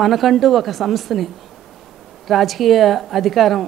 మనకంటూ ఒక సంస్థని రాజకీయ అధికారం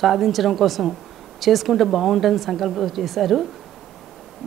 సాధించడం కోసం చేసుకుంటే బాగుంటుందని సంకల్పం చేశారు.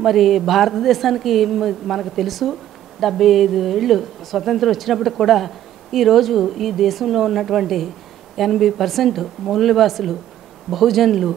మరి భారతదేశానికి మనకు తెలుసు డెబ్బై ఐదు ఏళ్ళు స్వతంత్రం వచ్చినప్పుడు కూడా ఈరోజు ఈ దేశంలో ఉన్నటువంటి ఎనభై పర్సెంట్ మూలనివాసులు బహుజనులు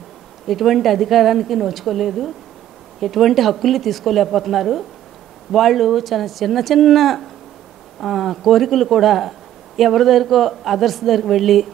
ఎటువంటి అధికారానికి నోచుకోలేదు ఎటువంటి హక్కుల్ని తీసుకోలేకపోతున్నారు. వాళ్ళు చాలా చిన్న చిన్న కోరికలు కూడా ఎవరి దగ్గరకో అదర్స్ దగ్గరికి వెళ్ళి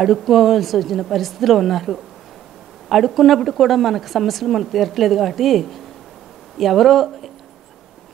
అడుక్కోవాల్సి వచ్చిన పరిస్థితిలో ఉన్నారు. అడుక్కున్నప్పుడు కూడా మనకు సమస్యలు మనకు తీరట్లేదు కాబట్టి ఎవరో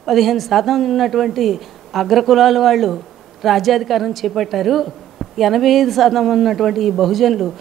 పదిహేను శాతం ఉన్నటువంటి అగ్రకులాల వాళ్ళు రాజ్యాధికారం చేపట్టారు. ఎనభై ఐదు శాతం ఉన్నటువంటి ఈ బహుజనులు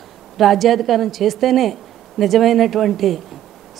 రాజ్యాధికారం చేస్తేనే నిజమైనటువంటి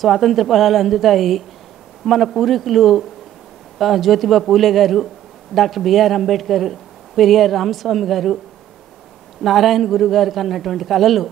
స్వాతంత్ర ఫలాలు అందుతాయి. మన పూర్వీకులు జ్యోతిబా పూలే గారు doctor B R Ambedkar Periyar Ramaswamy గారు నారాయణ గురు గారికి అన్నటువంటి కళలు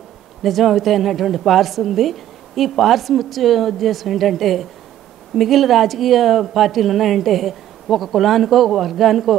నిజమవుతాయి అన్నటువంటి పార్స్ ఉంది. ఈ పార్స్ ముఖ్య ఉద్దేశం ఏంటంటే మిగిలిన రాజకీయ పార్టీలు ఉన్నాయంటే ఒక కులానికో ఒక వర్గానికో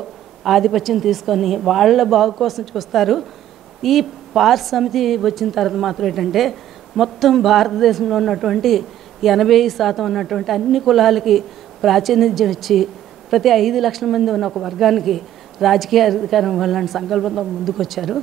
ఆధిపత్యం తీసుకొని వాళ్ళ బాగు కోసం చూస్తారు. ఈ పార్స్ సమితి వచ్చిన తర్వాత మాత్రం ఏంటంటే మొత్తం భారతదేశంలో ఉన్నటువంటి ఎనభై శాతం ఉన్నటువంటి అన్ని కులాలకి ప్రాతినిధ్యం ఇచ్చి ప్రతి ఐదు లక్షల మంది ఉన్న ఒక వర్గానికి రాజకీయ అధికారం వల్ల సంకల్పంతో ముందుకొచ్చారు.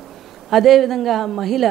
అదేవిధంగా మహిళ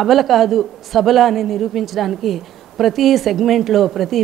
అబల కాదు సబల అని నిరూపించడానికి ప్రతి సెగ్మెంట్లో ప్రతి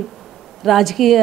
రాజకీయ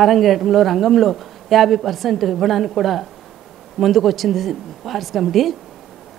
ఆరంగేటంలో రంగంలో యాభై పర్సెంట్ ఇవ్వడానికి కూడా ముందుకొచ్చింది పార్స్ కమిటీ.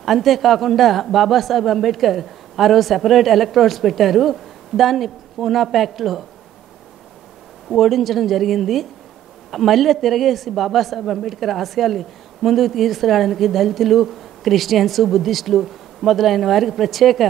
అంతేకాకుండా బాబాసాహెబ్ అంబేద్కర్ ఆ రోజు సెపరేట్ ఎలక్ట్రోడ్స్ పెట్టారు. దాన్ని పూనా ప్యాక్ట్లో ఓడించడం జరిగింది. మళ్ళీ తిరగేసి బాబాసాహెబ్ అంబేద్కర్ ఆశయాల్ని ముందుకు తీసుకురావడానికి దళితులు క్రిస్టియన్స్ బుద్ధిస్టులు మొదలైన వారికి ప్రత్యేక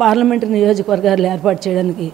పార్లమెంటు నియోజకవర్గాలు ఏర్పాటు చేయడానికి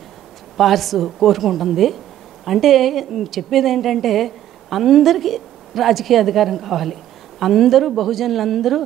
పార్స్ కోరుకుంటుంది. అంటే చెప్పేది ఏంటంటే అందరికీ రాజకీయ అధికారం కావాలి. అందరూ బహుజనులందరూ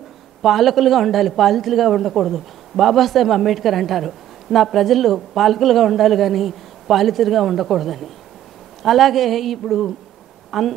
పాలకులుగా ఉండాలి పాలితులుగా ఉండకూడదు. బాబాసాహెబ్ అంబేద్కర్ అంటారు నా ప్రజలు పాలకులుగా ఉండాలి కానీ పాలితులుగా ఉండకూడదని. అలాగే ఇప్పుడు అన్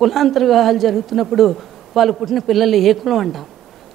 కులాంతర వివాహాలు జరుగుతున్నప్పుడు వాళ్ళు పుట్టిన పిల్లలు ఏ కులం అంటాం?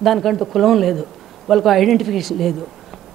దానికంటూ కులం లేదు. వాళ్ళకు ఐడెంటిఫికేషన్ లేదు.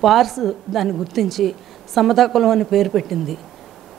పార్స్ దాన్ని గుర్తించి సమతా కులం అని పేరు పెట్టింది.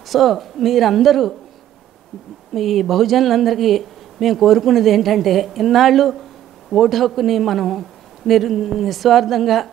సో మీరందరూ ఈ బహుజనులందరికీ మేము కోరుకునేది ఏంటంటే ఇన్నాళ్ళు ఓటు హక్కుని మనం నిర్ నిస్వార్థంగా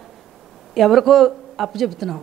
ఎవరికో అప్పచెప్తున్నాం.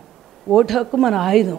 ఓటు హక్కు మన ఆయుధం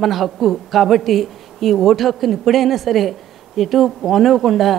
మన హక్కు. కాబట్టి ఈ ఓటు హక్కుని ఎప్పుడైనా సరే ఎటు పోనివ్వకుండా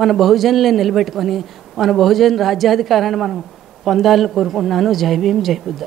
మన బహుజనులే నిలబెట్టుకొని మన బహుజన రాజ్యాధికారాన్ని మనం పొందాలని కోరుకుంటున్నాను. జై భీమ్ జై Buddha.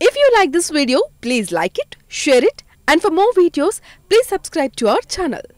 If you like this video please like it share it and for more videos please subscribe to our channel